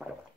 Bye.